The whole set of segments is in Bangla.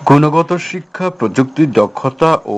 গুণগত শিক্ষা প্রযুক্তির দক্ষতা ও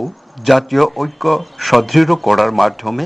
জাতীয় ঐক্য সদৃঢ় করার মাধ্যমে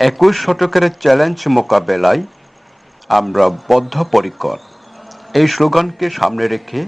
একুশ শতকের চ্যালেঞ্জ মোকাবেলায় আমরা বদ্ধপরিকর। এই স্লোগানকে সামনে রেখে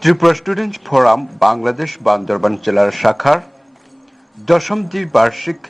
ত্রিপুরা স্টুডেন্টস ফোরাম বাংলাদেশ বান্দরবান জেলার শাখার দশম দ্বিবার্ষিক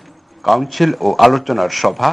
কাউন্সিল ও আলোচনার সভা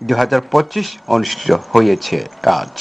দু হাজার পঁচিশ অনুষ্ঠিত হয়েছে আজ।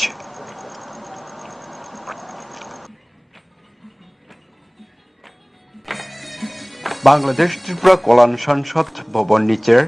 বাংলাদেশ ত্রিপুরা কল্যাণ সংসদ ভবন নিচের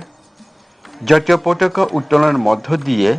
জাতীয় পতাকা উত্তোলনের মধ্য দিয়ে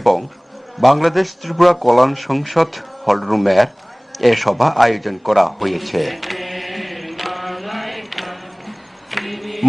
এবং বাংলাদেশ ত্রিপুরা কল্যাণ সংসদ হলরুমের এ সভা আয়োজন করা হয়েছে।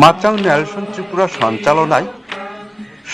মাচাং নেলসন ত্রিপুরা সঞ্চালনায়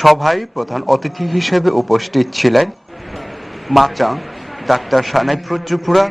সভায় প্রধান অতিথি হিসেবে উপস্থিত ছিলেন মাচাং ডাক্তার সানাইপ্রু ত্রিপুরা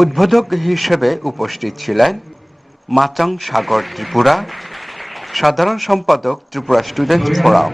উদ্বোধক হিসেবে উপস্থিত ছিলেন মাচাং সাগর ত্রিপুরা, সাধারণ সম্পাদক ত্রিপুরা স্টুডেন্ট ফোরাম।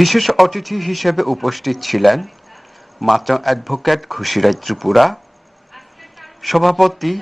বিশেষ অতিথি হিসেবে উপস্থিত ছিলেন মাচাং অ্যাডভোকেট খুশিরাজ ত্রিপুরা, সভাপতি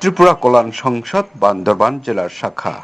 ত্রিপুরা কল্যাণ সংসদ বান্দরবান জেলার শাখা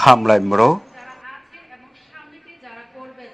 খামলাই মোড় যারা আছে এবং সামনেতে যারা করবেন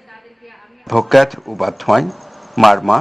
অ্যাডভোকেট উপাধ্যায়, মারমা।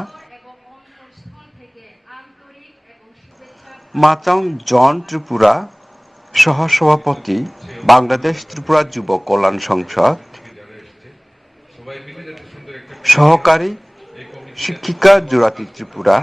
মাচাং জন ত্রিপুরা সহসভাপতি, বাংলাদেশ ত্রিপুরা যুব কল্যাণ সংসদ। সহকারী শিক্ষিকা জোড়াতি ত্রিপুরা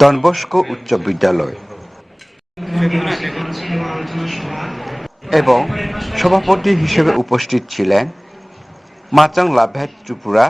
ডনবস্কো উচ্চ বিদ্যালয়। এবং সভাপতি হিসেবে উপস্থিত ছিলেন মাচাং লাভেট ত্রিপুরা,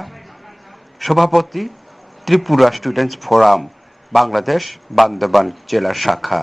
সভাপতি ত্রিপুরা স্টুডেন্টস ফোরাম, বাংলাদেশ বান্দরবান জেলার শাখা।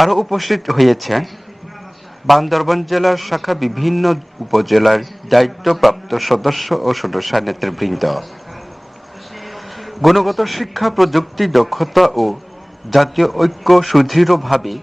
আরও উপস্থিত হয়েছেন বান্দরবান জেলার শাখা বিভিন্ন উপজেলার দায়িত্বপ্রাপ্ত সদস্য ও সদস্য নেতৃবৃন্দ। গুণগত শিক্ষা, প্রযুক্তি দক্ষতা ও জাতীয় ঐক্য সুদৃঢ়ভাবে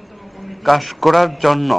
কাজ করার জন্য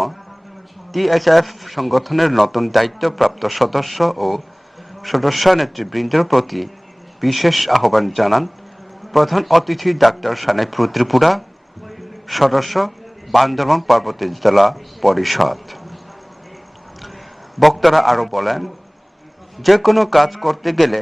টিএসএফ সংগঠনের নতুন দায়িত্বপ্রাপ্ত সদস্য ও সদস্য নেতৃবৃন্দের প্রতি বিশেষ আহ্বান জানান প্রধান অতিথি ডাক্তার সানাইপ্রু ত্রিপুরা, সদস্য বান্দরবান পার্বতী জেলা পরিষদ। বক্তারা আরও বলেন, যে কোনো কাজ করতে গেলে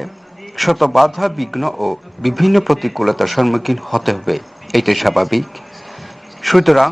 শত বাধা, বিঘ্ন ও বিভিন্ন প্রতিকূলতার সম্মুখীন হতে হবে। এটাই স্বাভাবিক। সুতরাং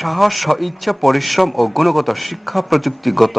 সাহস, ইচ্ছা, পরিশ্রম ও গুণগত শিক্ষা প্রযুক্তিগত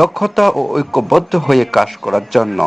দক্ষতা ও ঐক্যবদ্ধ হয়ে কাজ করার জন্য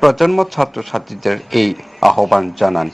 প্রজন্ম ছাত্রছাত্রীদের এই আহ্বান জানান।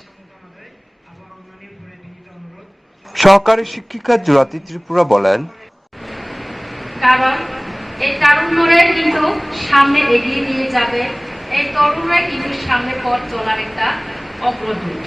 সহকারী শিক্ষিকা জুরাতি ত্রিপুরা বলেন, কারণ এই কিন্তু সামনে এগিয়ে নিয়ে যাবে। এই তরুণরা কিন্তু সামনে পথ চলার একটা অগ্রদূত।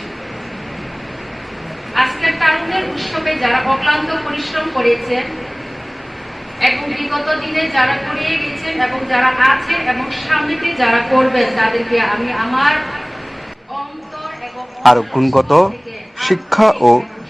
তারুণের উৎসবে যারা অক্লান্ত পরিশ্রম করেছেন এবং বিগত দিনে যারা করিয়ে গেছেন এবং যারা আছেন এবং সামনেতে যারা করবেন তাদেরকে আমি আমার আরও গুণগত শিক্ষা ও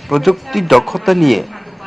প্রযুক্তি দক্ষতা নিয়ে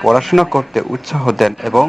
পড়াশোনা করতে উৎসাহ দেন এবং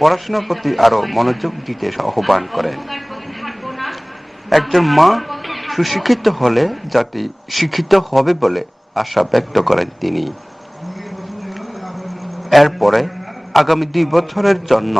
পড়াশোনার প্রতি আরও মনোযোগ দিতে আহ্বান করেন। একজন মা সুশিক্ষিত হলে জাতি শিক্ষিত হবে বলে আশা ব্যক্ত করেন তিনি। এরপরে আগামী দুই বছরের জন্য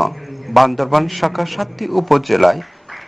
বান্দরবান শাখা সাতটি উপজেলায়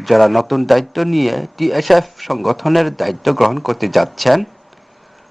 যারা নতুন দায়িত্ব নিয়ে টিএসএফ সংগঠনের দায়িত্ব গ্রহণ করতে যাচ্ছেন,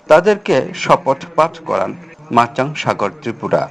তাদেরকে শপথ পাঠ করান মাচাং সাগর ত্রিপুরা।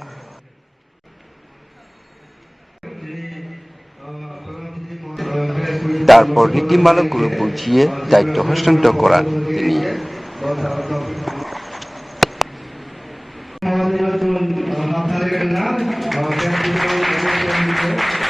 তারপর নীতিমালাগুলো বুঝিয়ে দায়িত্ব হস্তান্তর করান তিনি। মাথার না